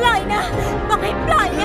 ปล่อยนะ บอกให้ปล่อยไง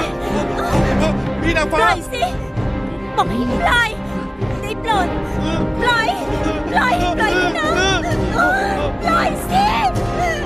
พี่นางปฟ้าล่อยสิบอกให้ปล่อยได้โปรดปล่อยปล่อยปล่อยนะปล่อยสิเออ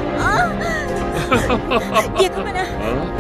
อย่าเข้ามานะ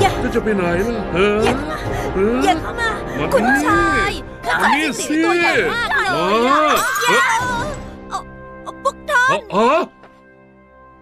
อย่าก็จะไปไหนล่ะเอออย่าเข้ามาเอออย่าเข้ามา คุณชายข้ามันขายนี่สิสิตัวใหญ่มากเลยอ๋ออะเอ๊ะเอาเอาพวกท่าน อ๋อ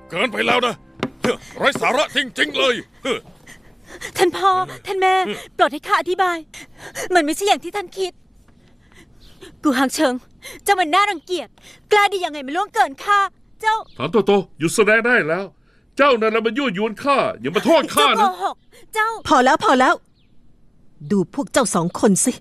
เกินไปแล้วนะเฮ้ยไร้สาระจริงๆเลยเฮ้ย ท่านพ่อ ท่านแม่ โปรดให้ข้าอธิบาย มันไม่ใช่อย่างที่ท่านคิด กูหางเชิง เจ้ามันน่ารังเกียจ กล้าดียังไงมาล่วงเกินข้า เจ้า ถามโตโตหยุดแสดงได้แล้ว เจ้านั่นแหละมันยั่วยวนข้า อย่ามาโทษข้าเจ้าโกนะ หก เจ้า พอแล้วพอแล้ว ดูพวกเจ้าสองคนสิ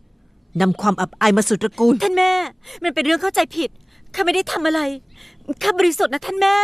นำความอับอายมาสู่ตระกูล ท่านแม่ มันเป็นเรื่องเข้าใจผิด ข้าไม่ได้ทำอะไร ข้าบริสุทธิ์นะท่านแม่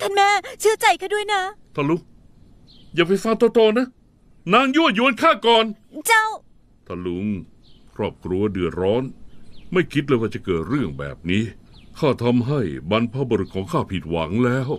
ท่านแม่ เชื่อใจข้าด้วยนะท่านลุง อย่าไปฟังโตโตนะ นางยั่วยวนข้าก่อน เจ้าท่านลุง ครอบครัวเดือดร้อน ไม่คิดเลยว่าจะเกิดเรื่องแบบนี้ ข้าทำให้บรรพบุรุษของข้าผิดหวังแล้ว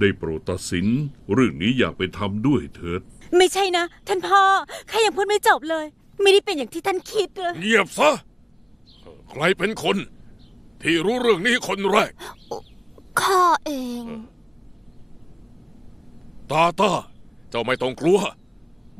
ได้โปรดตัดสิน เรื่องนี้อย่างเป็นธรรมด้วยเถิด ไม่ใช่นะ ท่านพ่อข้ายังพูดไม่จบเลย ไม่ได้เป็นอย่างที่ท่านคิดเลยเงียบซะ ใครเป็นคน ที่รู้เรื่องนี้คนแรก ข้าเอง ตาตาเจ้าไม่ต้องกลัว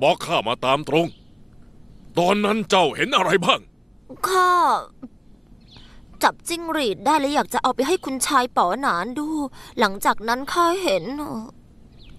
บอกข้ามาตามตรง ตอนนั้นเจ้าเห็นอะไรบ้าง ข้า จับจิ้งหรีดได้และอยากจะเอาไปให้คุณชายป๋อหนานดู หลังจากนั้นข้าเห็น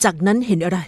จากนั้นเห็นอะไร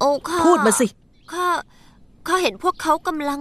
โอ้ข้าพูดมาสิ ข้า ข้าเห็นพวกเขากำลัง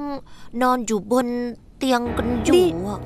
นอนอยู่บนเตียงกันอยู่อะ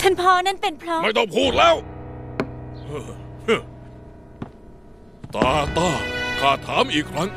ท่านพ่อนั่นเป็นเพราะไม่ต้องพูดแล้วเฮ้อเฮ้อตาตา ข้าถามอีกครั้ง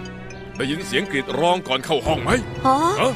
ได้ยินเสียงกรีดร้องก่อนเข้าห้องไหมฮะฮะ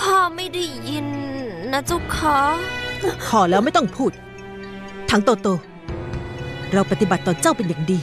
ข้าไม่ได้ยินนะเจ้าค่ะพอแล้วไม่ต้องพูด ทั้งโตโต เราปฏิบัติต่อเจ้าเป็นอย่างดี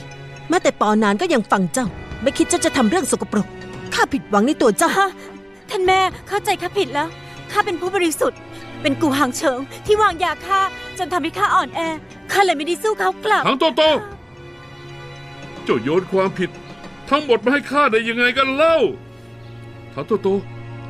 แม้แต่ปอนานก็ยังฟังเจ้า ไม่คิดเจ้าจะทำเรื่องสกปรก ข้าผิดหวังในตัวเจ้าฮะท่านแม่เข้าใจข้าผิดแล้ว ข้าเป็นผู้บริสุทธิ์ เป็นกูหางเฉิง ที่วางยาข้าจนทำให้ข้าอ่อนแอ ข้าเลยไม่ได้สู้เขากลับทางโตโต เจ้าโยนความผิด ทั้งหมดมาให้ข้าได้ยังไงกันเล่าทางโตโต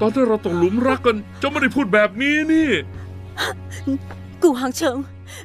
ตอนที่เราตกหลุมรักกันเจ้าไม่ได้พูดแบบนี้นี่ กูหางเฉิง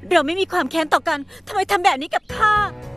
เราไม่มีความแค้นต่อกันทำไมทำแบบนี้กับข้า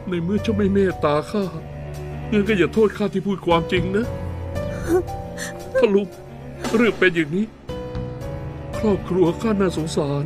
ในเมื่อเจ้าไม่เมตตาข้างั้นก็อย่าโทษข้าที่พูดความจริงนะถ้าลุงเรื่องเป็นอย่างนี้ ครอบครัวข้าน่าสงสาร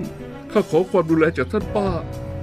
ข้าขอความดูแลจากท่านป้า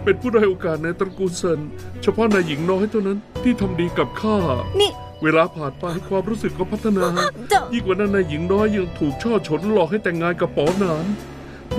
เป็นผู้ได้อยโอกาสในตระกูลเซินเฉพาะนายหญิงน้อยเท่านั้นที่ทำดีกับข้า นี่ เวลาผ่านไปความรู้สึกก็พัฒนาเจ้ายิ่งกว่านั้นนายหญิงน้อยยังถูกช่อฉนหลอกให้แต่งงานกับป๋อหนาน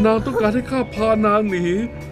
นางต้องการให้ข้าพานางหนี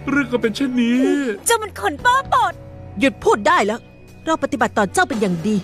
เรื่องก็เป็นเช่นนี้ เจ้ามันคนป้าปอดหยุดพูดได้แล้ว เราปฏิบัติต่อเจ้าเป็นอย่างดี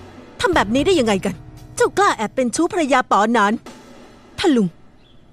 ทำแบบนี้ได้ยังไงกัน เจ้ากล้าแอบเป็นชู้ภรรยาป๋อนานท่านลุง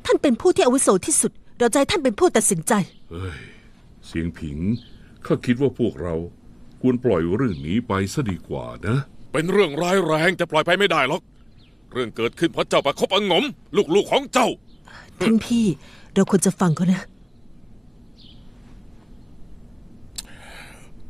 ท่านเป็นผู้ที่อาวุโสที่สุด เราจะให้ท่านเป็นผู้ตัดสินใจเฮ้ยเสียงผิงข้าคิดว่าพวกเราควรปล่อยเรื่องนี้ไปซะดีกว่านะ เป็นเรื่องร้ายแรงจะปล่อยไปไม่ได้หรอก เรื่องเกิดขึ้นเพราะเจ้าประคบองม ลูกๆของเจ้า ท่านพี่ เราควรจะฟังเขานะ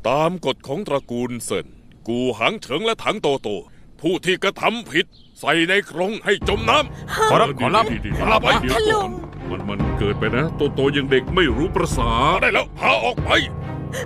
ตามกฎของตระกูลเซินกูหังเฉิงและถังโตโต ผู้ที่กระทำผิด ใส่ในกรงให้จมน้ำขอรับขอรับดีๆๆขอรับเดี๋ยวท่านลุก่องนมันมันเกิดไปนะ โตโตยังเด็กไม่รู้ประษามาได้แล้วพาออกไป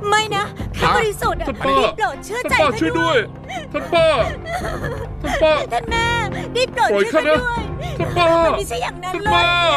ไม่นะข้าบริสุทธิ์อะท่านป้า ได้โปรดเชื่อท่านใจป้าข้าช่วยด้วย ท่านป้า ท่านป้า ท่านแม่ได้โปรดปล่อยช่วยข้าข้านะด้วยท่านป้า มันไม่ใช่อย่างนั้นท่านเลป้า ย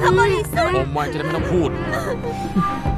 ข้าบริสุทธิ์ผมไม่จะได้ไม่ต้องพูดเ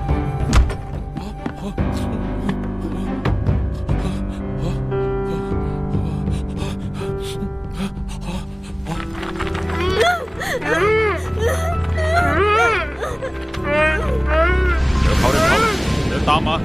ตามมา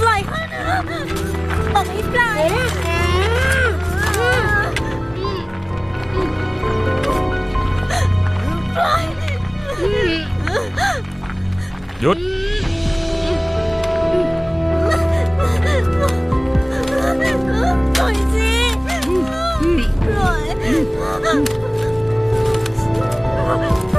ปล่อยข้านะบอกให้ปล่อยปล่อยหยุด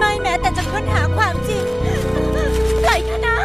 ไม่แม้แต่จะค้นหาความจริง ปล่อยนะ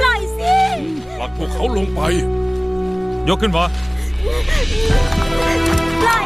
ปล่อยสิปลักพวกเขาลงไป ยกขึ้นมา ปล่อย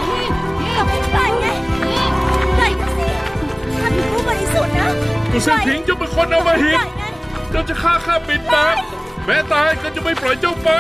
บอกให้ปล่อยไง ปล่อยสิถ้าเป็นผู้บริสุทธิ์นะกูเส้งทิงจะเป็นคนเอามาหินเจ้าจะฆ่าข้าปิดปากแม้ตายก็จะไม่ปล่อยเจ้าไป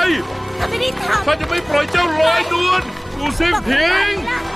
ข้าไม่ได้ทำข้าจะไม่ปล่อยเจ้าลอยนวลกูเส้งทิง้ป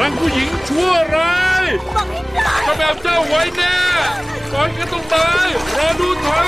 นางผู้หญิงชั่วร้ายบอกให้ปล่อยข้าแบบเจ้าไว้แน่ก่อนก็ต้องตายรอดูเถอะ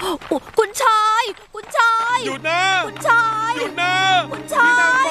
โอ้คุณชาย คุณชาย หยุดนะ คุณชาย หยุดนะ คุณชาย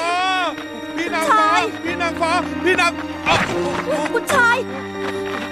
พี่นางฟ้า พี่นางฟ้า พี่นางฟ้า พี่นางอะคุณชาย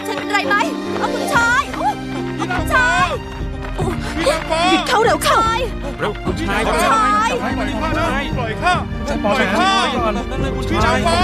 ฉันเป็นไรไหมเอาคุณชาย ฟ้าหยุดเขาเร็วเข้าชายเร็วคุณชายปล่อยชายข้านะปล่อยข้าปล่อยข้าพี่นางฟ้า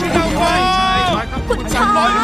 พี่นางฟ้าคุณชาปล่อยยปล่อยข้าชายพี่นางฟ้า